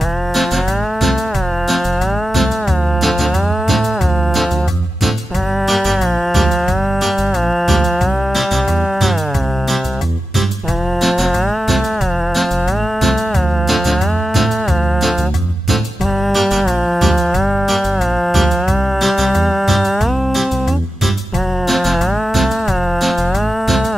Uh...